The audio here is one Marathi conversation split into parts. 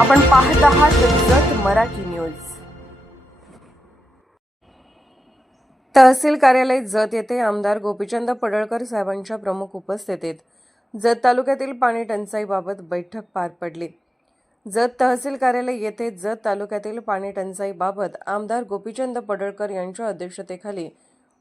आपण पाहत आहात जत मराठी न्यूज. तहसील कार्यालय जत येथे आमदार गोपीचंद पडळकर साहेबांच्या प्रमुख उपस्थितीत. जत तालुक्यातील पाणी टंचाईबाबत बैठक पार पडली. जत तहसील कार्यालय येथे जत तालुक्यातील पाणी टंचाईबाबत आमदार गोपीचंद पडळकर यांच्या अध्यक्षतेखाली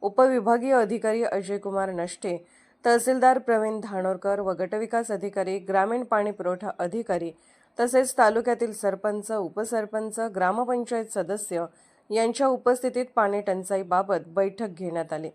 उपविभागीय अधिकारी अजयकुमार नष्टे तहसीलदार प्रवीण धानोरकर व गटविकास अधिकारी ग्रामीण पाणी पुरवठा अधिकारी तसेच तालुक्यातील सरपंच उपसरपंच ग्रामपंचायत सदस्य यांच्या उपस्थितीत पाणी टंचाईबाबत बैठक घेण्यात आली.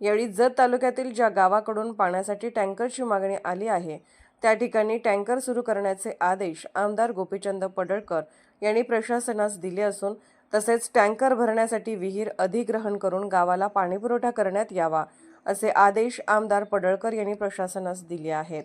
यावेळी जत तालुक्यातील ज्या गावाकडून पाण्यासाठी टँकरची मागणी आली आहे त्या ठिकाणी टँकर सुरू करण्याचे आदेश आमदार गोपीचंद पडळकर यांनी प्रशासनास दिले असून तसेच टँकर भरण्यासाठी विहीर अधिग्रहण करून गावाला पाणीपुरवठा करण्यात यावा असे आदेश आमदार पडळकर यांनी प्रशासनास दिले आहेत.